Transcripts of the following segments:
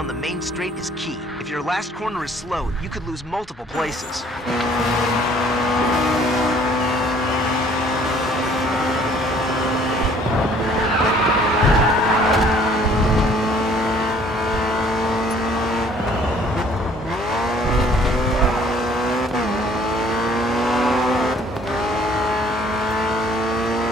on the main straight is key. If your last corner is slow, you could lose multiple places.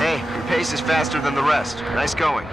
Hey, your pace is faster than the rest. Nice going.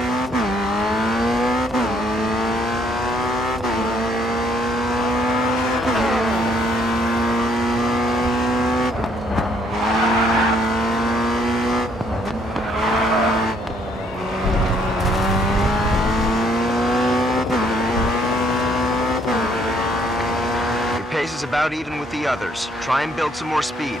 Your pace is about even with the others. Try and build some more speed.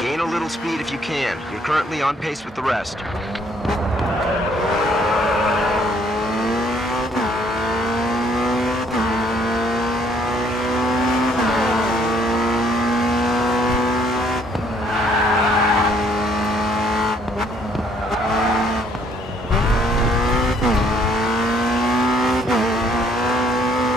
Gain a little speed if you can. You're currently on pace with the rest. Your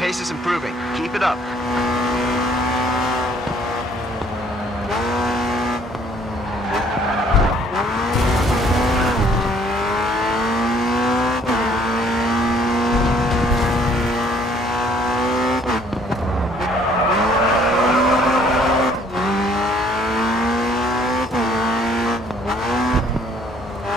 pace is improving. Keep it up.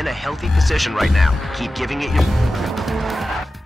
in a healthy position right now. Keep giving it your...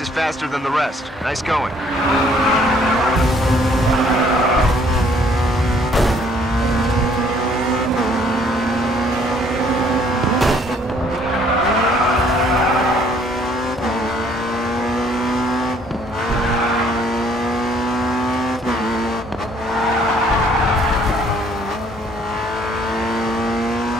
is faster than the rest. Nice going.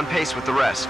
On pace with the rest.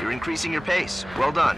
You're increasing your pace. Well done.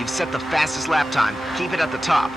You've set the fastest lap time. Keep it at the top.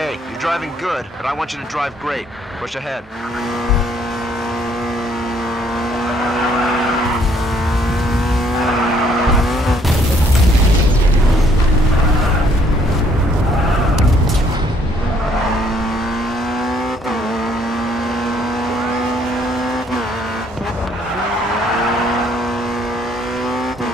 Hey, you're driving good, but I want you to drive great. Push ahead.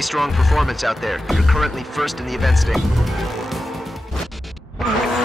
Strong performance out there. You're currently first in the event state.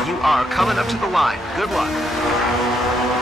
You are coming up to the line. Good luck.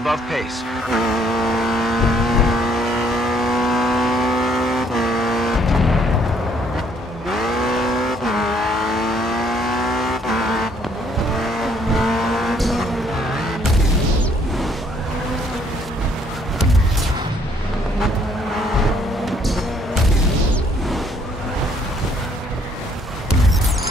Above pace.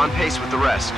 On pace with the rest.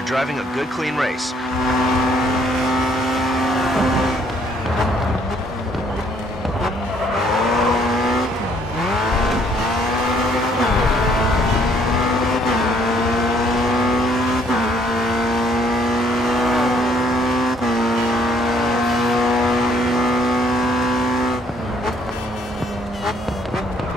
You're driving a good, clean race.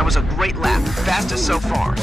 That was a great lap, so far.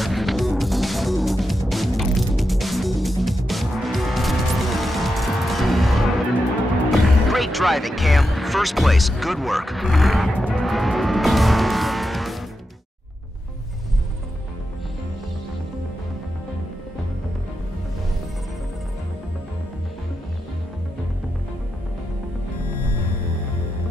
Great driving, Cam. First place, good work.